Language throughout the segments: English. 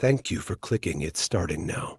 Thank you for clicking It's Starting Now.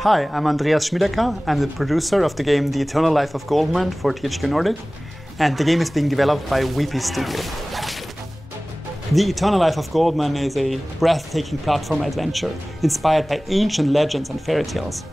Hi, I'm Andreas Schmiedecker. I'm the producer of the game The Eternal Life of Goldman for THQ Nordic, and the game is being developed by Weappy Studio. The Eternal Life of Goldman is a breathtaking platform adventure inspired by ancient legends and fairy tales.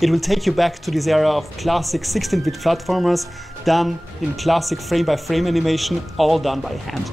It will take you back to this era of classic 16-bit platformers done in classic frame-by-frame animation, all done by hand.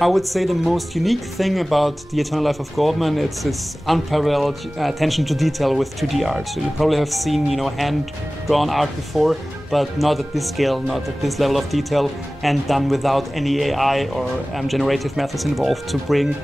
I would say the most unique thing about The Eternal Life of Goldman is this unparalleled uh, attention to detail with 2D art. So you probably have seen, you know, hand-drawn art before, but not at this scale, not at this level of detail, and done without any AI or um, generative methods involved to bring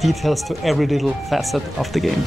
details to every little facet of the game.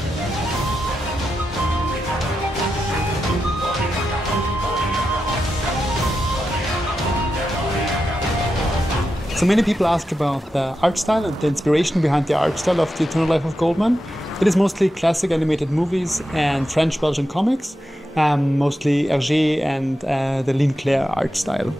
So many people ask about the art style and the inspiration behind the art style of The Eternal Life of Goldman. It is mostly classic animated movies and French-Belgian comics, um, mostly Hergé and uh, the Ligne Claire art style.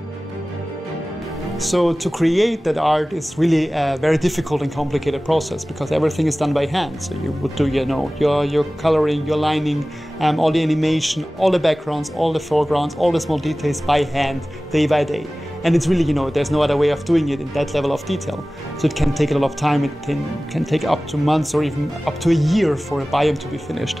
So to create that art is really a very difficult and complicated process because everything is done by hand. So you would do, you know, your, your coloring, your lining, um, all the animation, all the backgrounds, all the foregrounds, all the small details by hand, day by day. And it's really, you know, there's no other way of doing it in that level of detail. So it can take a lot of time. It can, can take up to months or even up to a year for a biome to be finished.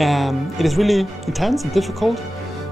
Um, it is really intense and difficult,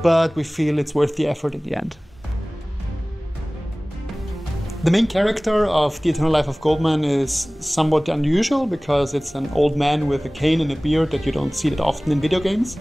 but we feel it's worth the effort in the end. The main character of The Eternal Life of Goldman is somewhat unusual because it's an old man with a cane and a beard that you don't see that often in video games.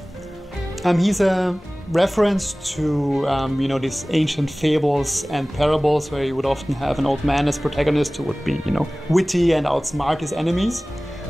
Um, he's a reference to um, you know these ancient fables and parables where you would often have an old man as protagonist who would be you know witty and outsmart his enemies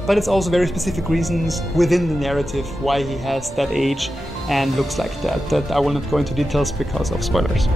but it's also very specific reasons within the narrative why he has that age and looks like that that I will not go into details because of spoilers.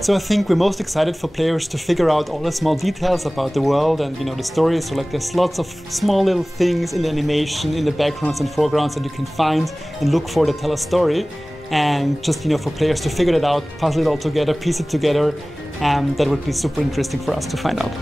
So I think we're most excited for players to figure out all the small details about the world and you know the story. So like there's lots of small little things in the animation, in the backgrounds and foregrounds that you can find and look for to tell a story. And just you know for players to figure it out, puzzle it all together, piece it together, um, that would be super interesting for us to find out.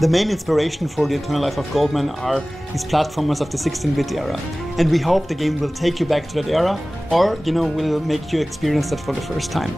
The main inspiration for the Eternal Life of Goldman are these platformers of the 16-bit era. And we hope the game will take you back to that era or, you know, will make you experience that for the first time.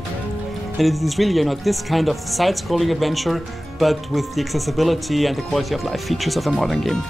And it is really you know, this kind of side-scrolling adventure, but with the accessibility and the quality of life features of a modern game.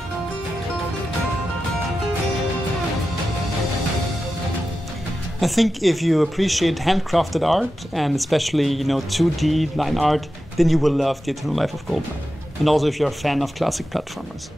I think if you appreciate handcrafted art, and especially you know 2D line art, then you will love The Eternal Life of Goldman. And also if you're a fan of classic platformers.